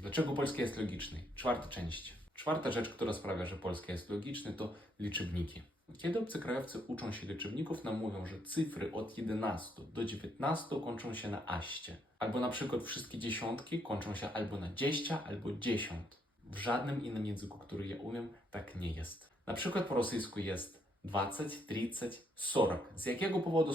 Dlaczego polski jest logiczny? Czwarta część. Czwarta rzecz, która sprawia, że polski jest logiczny, to liczebniki. Kiedy obcokrajowcy uczą się liczebników, nam mówią, że cyfry od 11 do 19 kończą się na aście. Albo na przykład wszystkie dziesiątki kończą się albo na 10, albo 10. W żadnym innym języku, który ja umiem, tak nie jest. Na przykład po rosyjsku jest 20, 30, 40. Z jakiego powodu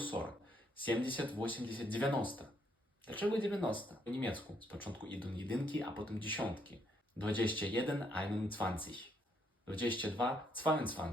40? 70, 80, 90. Dlaczego 90? Po niemiecku z początku idą jedynki, a potem dziesiątki. 21, 21. 22, 22.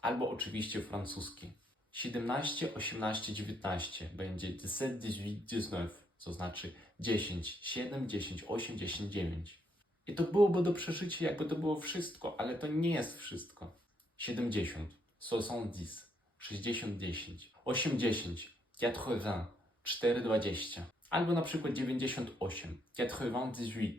Albo oczywiście francuski. 17, 18, 19 będzie 17, 18, 19, co znaczy 10, 7, 10, 8, 10, 9. I to byłoby do przeżycia, jakby to było wszystko, ale to nie jest wszystko. 70, 70, 60, 10, 80, 80, 4, 20. Albo na przykład 98, 98,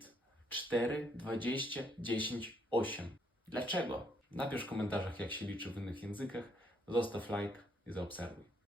4, 20, 10, 8. Dlaczego? Napisz w komentarzach, jak się liczy w innych językach, zostaw like i zaobserwuj.